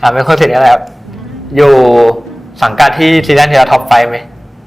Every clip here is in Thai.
ถามเป็นคนสิทธิ์อะไรครับ อยู่สังกัดที่ซีซั่นที่เราท็อปไฟไหม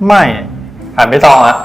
ไม่ถามพี่ตองอะ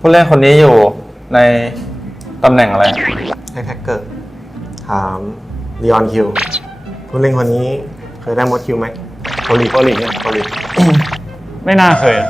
ผู้เล่นคนนี้อยู่ในตำแหน่งอะไรให้แท็กเกอร์ถามลีออนคิวผู้เล่นคนนี้เคยได้มดคิวไหมเกาหลีเกาหลีเนี่ยเกาหลีไม่น่าเคยนะ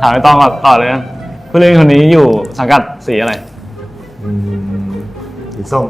ถามไม่ต้องก่อนต่อเลยนะผู้เล่นคนนี้อยู่สังกัดสีอะไร อืมสีส้ม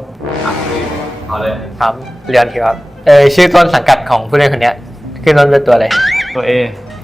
เอาเลย ครับ เรียนทีครับ เออชื่อต้นสังกัดของผู้เล่นคนเนี้ยขึ้นต้นด้วยตัวอะไรตัว A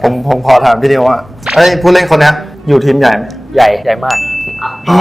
ผมผมขอถามพี่เดียวว่าเอ้ยผู้เล่นคนเนี้ยอยู่ทีมใหญ่ไหมใหญ่ใหญ่มากอะต่อ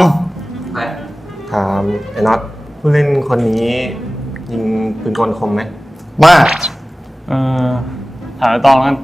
ไปถามไอ้น็อตผู้เล่นคนนี้ ยิงปืนกลคมไหมมากเออถามไม่ต้องแล้วกัน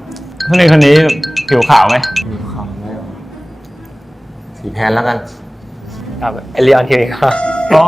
ผู้เล่นคนนี้ผิวขาวไหมมีขาวไหมหรอสีแทนแล้วกันครับเอเลียนทีครับก็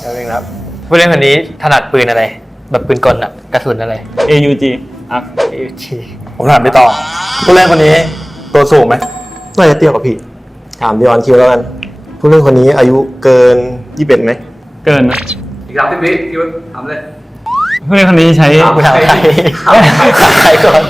แล้วเองครับผู้เล่นคนนี้ถนัดปืนอะไร แบบปืนกลอะกระสุนอะไร AUG อะเอชีผมถามพี่ตองผู้เล่นคนนี้ ตัวสูงไหมน่าจะเตี้ยกว่าพี่ ถามลีออนคิวแล้วกัน ผู้เล่นคนนี้อายุเกินยี่สิบเอ็ดไหมเกินนะอีกสามสิบวิคิวทำเลย ผู้เล่นคนนี้ใช้ครับถามใครถามใครก่อน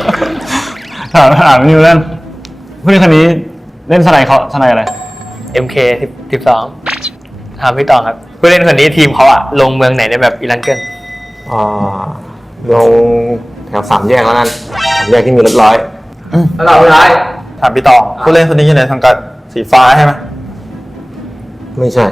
ถามถามนิวแล้วกันผู้เล่นคนนี้เล่นสไนเขาสไนอะไร MK สิบสองถามพี่ตองครับ ผู้เล่นคนนี้ทีมเขาอะลงเมืองไหนในแบบอิรันเกิล อ่าลงแถวสามแยกแล้วกันสามแยกที่มีรถร้อย แล้วเราท้ายถามพี่ตองผู้เล่นคนนี้อยู่ในสังกัดสีฟ้าใช่ไหมไม่ใช่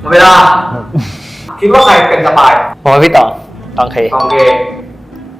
หมดเวลา คิดว่าใครเป็นสปายผมว่าพี่ตองตองเคตองเก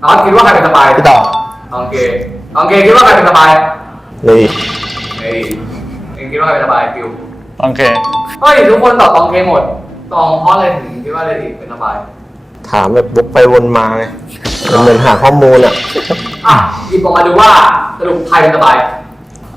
น็อตคิดว่าใครเป็นสปายพี่ตองตองเกตองเกคิดว่าใครเป็นสปายเลยเฮ้ยเองคิดว่าใครเป็นสปายคิวโอเคเฮ้ยทุกคนตอบตองเกหมด ตองเพราะอะไรถึงคิดว่าเลยถึงเป็นสปายถามแบบวกไปวนมาไงมันเหมือนหาข้อมูลอะอะหยิบออกมาดูว่าสรุปใครเป็นสปาย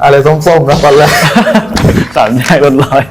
อะไรส้มๆนะตอนแรกสามแยกรถร้อย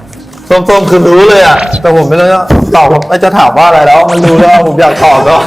ส้มๆคือรู้เลยอะแต่ผมไม่รู้จะตอบผมไม่จะถามว่าอะไรแล้ว มันรู้แล้วผมอยากตอบแล้ว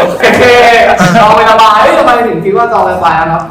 โอเคตองเป็นสปายเฮ้ยทำไมถึงคิดว่าตองเป็นสปายนะครับ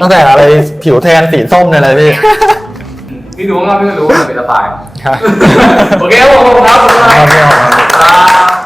ตั้งแต่อะไรผิวแทนสีส้มเนี่ยอะไรพี่ พี่รู้ว่าพี่ไม่รู้ว่าเป็นสปายครับ โอเคครับผมขอบคุณครับขอบคุณครับครับครับ